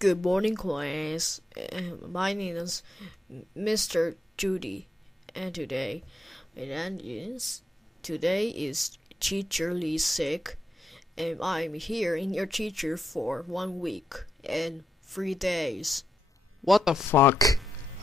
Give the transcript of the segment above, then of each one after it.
Good morning, class. Uh, My name is Mr. Judy, and today, and is today is teacher Lee sick, and I'm here in your teacher for one week and three days. What the fuck?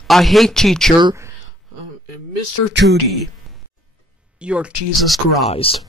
I hate teacher. Uh, Mr. Judy. You're Jesus Christ.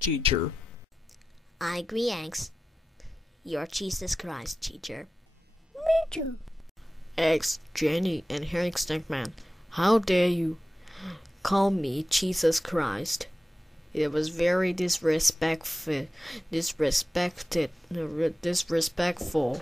Teacher. I agree, X. You're Jesus Christ, teacher. X, Jenny, and Harry Stickmin, how dare you call me Jesus Christ? It was very disrespectful, disrespected, disrespectful.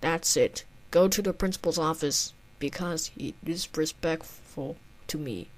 That's it. Go to the principal's office because he disrespectful to me.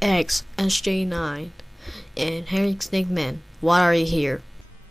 X, XJ9, and Harry Stickmin, why are you here?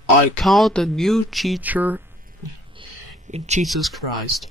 I called the new teacher in Jesus Christ.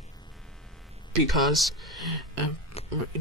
Because uh,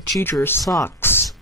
teacher sucks.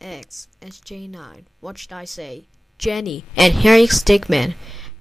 X, XJ9, what should I say? Jenny and Harry Stickmin,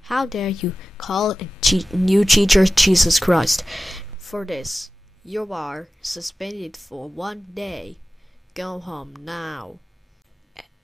how dare you call a new teacher Jesus Christ? For this, you are suspended for one day. Go home now.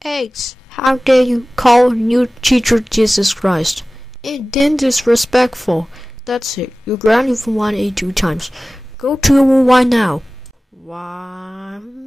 X, how dare you call new teacher Jesus Christ? It then disrespectful. That's it. You're grounded for one eight two times. Go to your right now. One.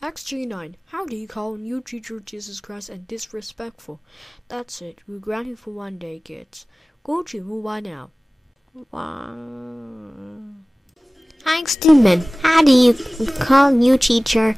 XJ9, how do you call new teacher Jesus Christ and disrespectful? That's it. You're grounded for one day, kids. Go to your right now. One. Hi, Stephen. How do you call new teacher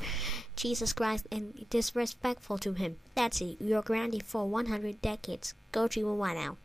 Jesus Christ and disrespectful to him? That's it. You're grounded for 100 decades. Go to your one now.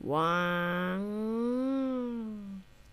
Wow.